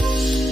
Bye.